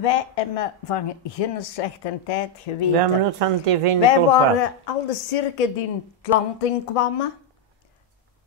wij hebben van geen slechte tijd geweten. We hebben nooit van de tv niet Wij waren al de cirken die in het land inkwamen,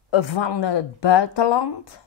van het buitenland.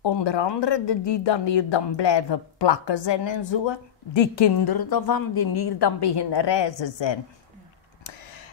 Onder andere de die dan hier dan blijven plakken zijn en zo. Die kinderen ervan, die hier dan beginnen reizen zijn.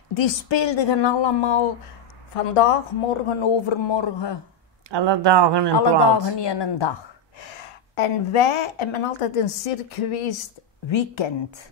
Die speelden allemaal vandaag, morgen, overmorgen, Alle dagen in alle plaats. dagen in een dag. En wij hebben altijd een cirk geweest, weekend.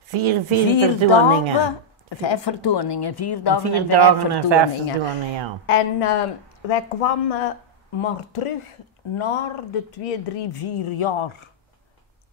Vier, vier, Vier vertoningen. dagen, vijf vertoningen. Vier dagen Vier en vijf dagen en vijf vertoningen. ja. En eh, wij kwamen maar terug naar de twee, drie, vier jaar.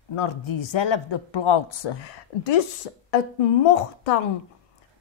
Naar diezelfde plaatsen. Dus het mocht dan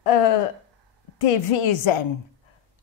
eh, tv zijn.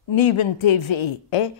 Nieuwe tv. Hè?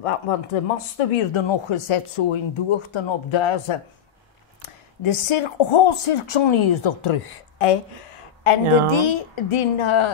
Wa- Want de masten werden nog gezet zo in Doorten op Duizen. De cirk, oh, Cirque is er terug. Hè? En de, die, die eh,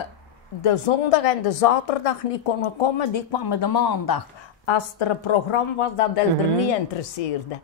de zondag en de zaterdag niet konden komen, die kwamen de maandag. Als er een programma was dat er niet interesseerde.